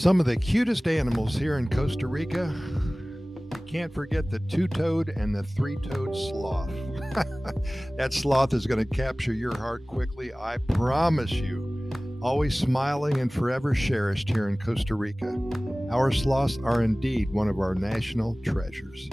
Some of the cutest animals here in Costa Rica. Can't forget the two toed and the three toed sloth. that sloth is going to capture your heart quickly, I promise you. Always smiling and forever cherished here in Costa Rica. Our sloths are indeed one of our national treasures.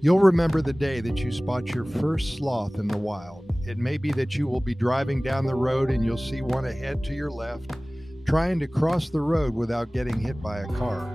You'll remember the day that you spot your first sloth in the wild. It may be that you will be driving down the road and you'll see one ahead to your left trying to cross the road without getting hit by a car.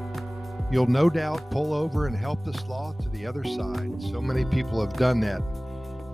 You'll no doubt pull over and help the sloth to the other side. So many people have done that.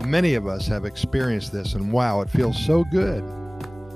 Many of us have experienced this, and wow, it feels so good.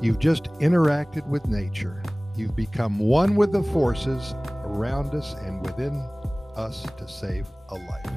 You've just interacted with nature. You've become one with the forces around us and within us to save a life.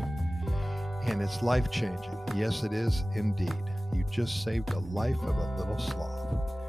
And it's life changing. Yes, it is indeed. You just saved the life of a little sloth.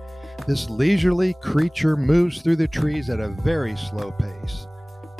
This leisurely creature moves through the trees at a very slow pace.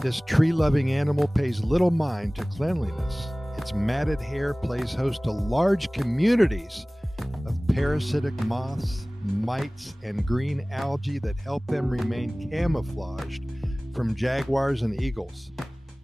This tree loving animal pays little mind to cleanliness. Its matted hair plays host to large communities of parasitic moths, mites, and green algae that help them remain camouflaged from jaguars and eagles.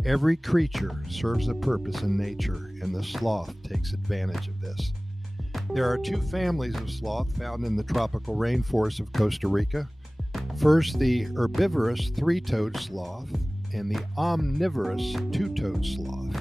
Every creature serves a purpose in nature, and the sloth takes advantage of this. There are two families of sloth found in the tropical rainforests of Costa Rica. First, the herbivorous three toed sloth and the omnivorous two toed sloth.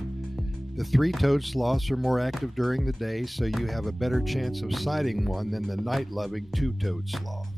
The three toed sloths are more active during the day, so you have a better chance of sighting one than the night loving two toed sloth.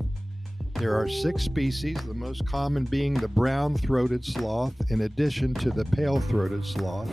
There are six species, the most common being the brown throated sloth, in addition to the pale throated sloth,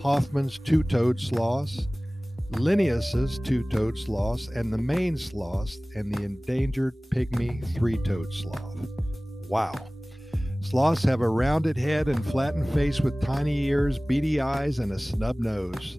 Hoffmann's two toed sloths, Linnaeus's two-toed sloths, and the maned sloth, and the endangered pygmy three-toed sloth. Wow. Sloths have a rounded head and flattened face with tiny ears, beady eyes, and a snub nose.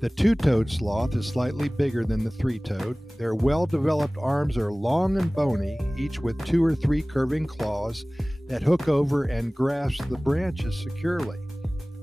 The two toed sloth is slightly bigger than the three toed. Their well developed arms are long and bony, each with two or three curving claws that hook over and grasp the branches securely.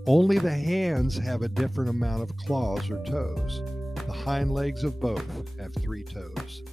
Only the hands have a different amount of claws or toes. Hind legs of both have three toes.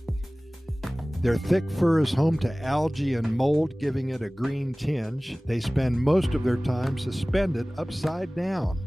Their thick fur is home to algae and mold, giving it a green tinge. They spend most of their time suspended upside down,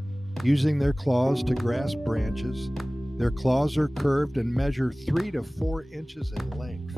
using their claws to grasp branches. Their claws are curved and measure three to four inches in length.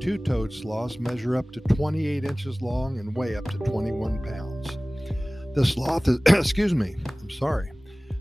Two toed sloths measure up to 28 inches long and weigh up to 21 pounds. The sloth is, excuse me, I'm sorry.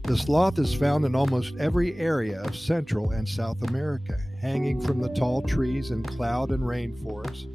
The sloth is found in almost every area of Central and South America, hanging from the tall trees in cloud and rainforests.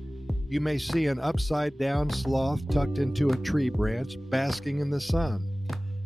You may see an upside down sloth tucked into a tree branch, basking in the sun.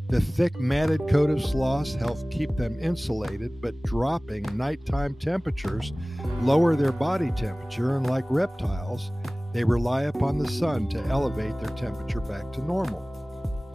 The thick matted coat of sloths helps keep them insulated, but dropping nighttime temperatures lower their body temperature, and like reptiles, they rely upon the sun to elevate their temperature back to normal.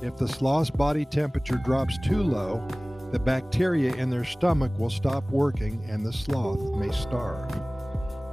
If the sloth's body temperature drops too low, the bacteria in their stomach will stop working and the sloth may starve.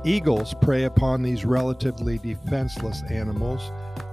Eagles prey upon these relatively defenseless animals,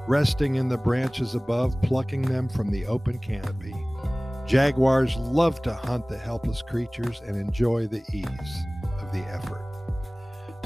resting in the branches above, plucking them from the open canopy. Jaguars love to hunt the helpless creatures and enjoy the ease of the effort.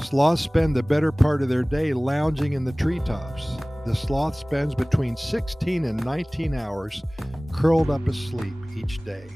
Sloths spend the better part of their day lounging in the treetops. The sloth spends between 16 and 19 hours curled up asleep each day.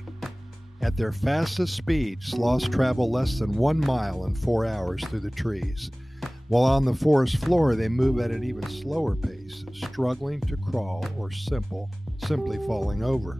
At their fastest speed, sloths travel less than one mile in four hours through the trees. While on the forest floor, they move at an even slower pace, struggling to crawl or simple, simply falling over.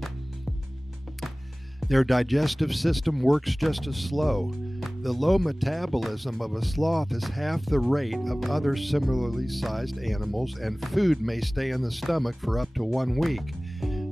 Their digestive system works just as slow. The low metabolism of a sloth is half the rate of other similarly sized animals, and food may stay in the stomach for up to one week.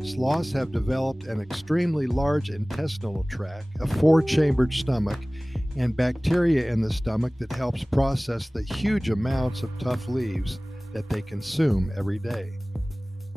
Sloths have developed an extremely large intestinal tract, a four chambered stomach, and bacteria in the stomach that helps process the huge amounts of tough leaves that they consume every day.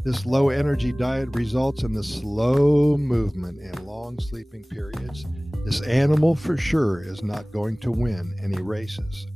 This low energy diet results in the slow movement and long sleeping periods. This animal for sure is not going to win any races.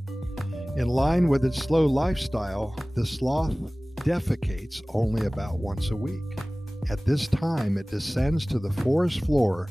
In line with its slow lifestyle, the sloth defecates only about once a week. At this time, it descends to the forest floor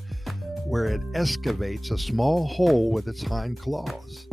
where it excavates a small hole with its hind claws.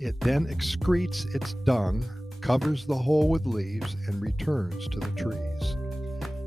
It then excretes its dung, covers the hole with leaves, and returns to the trees.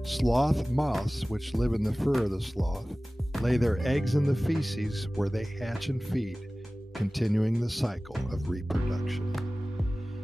Sloth moths, which live in the fur of the sloth, lay their eggs in the feces where they hatch and feed, continuing the cycle of reproduction.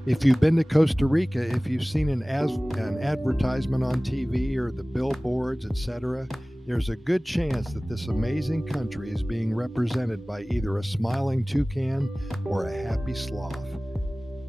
If you've been to Costa Rica, if you've seen an, as, an advertisement on TV or the billboards, etc., there's a good chance that this amazing country is being represented by either a smiling toucan or a happy sloth.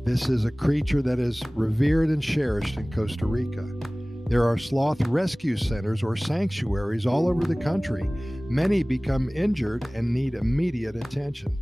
This is a creature that is revered and cherished in Costa Rica. There are sloth rescue centers or sanctuaries all over the country. Many become injured and need immediate attention.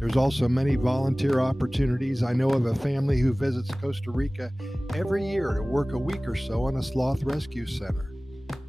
There's also many volunteer opportunities. I know of a family who visits Costa Rica every year to work a week or so on a sloth rescue center.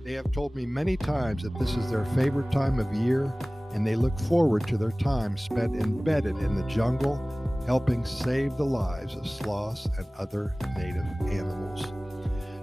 They have told me many times that this is their favorite time of year and they look forward to their time spent embedded in the jungle, helping save the lives of sloths and other native animals.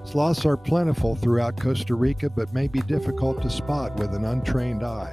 Sloths are plentiful throughout Costa Rica, but may be difficult to spot with an untrained eye.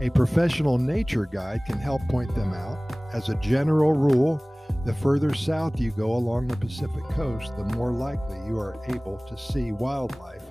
A professional nature guide can help point them out. As a general rule, the further south you go along the Pacific coast, the more likely you are able to see wildlife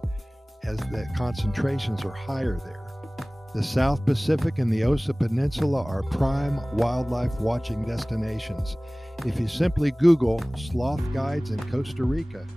as the concentrations are higher there. The South Pacific and the Osa Peninsula are prime wildlife watching destinations. If you simply Google sloth guides in Costa Rica,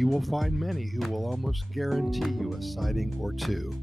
you will find many who will almost guarantee you a sighting or two.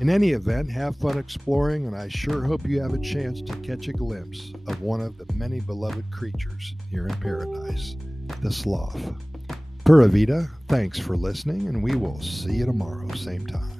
In any event, have fun exploring, and I sure hope you have a chance to catch a glimpse of one of the many beloved creatures here in paradise, the sloth. Pura Vida, thanks for listening, and we will see you tomorrow, same time.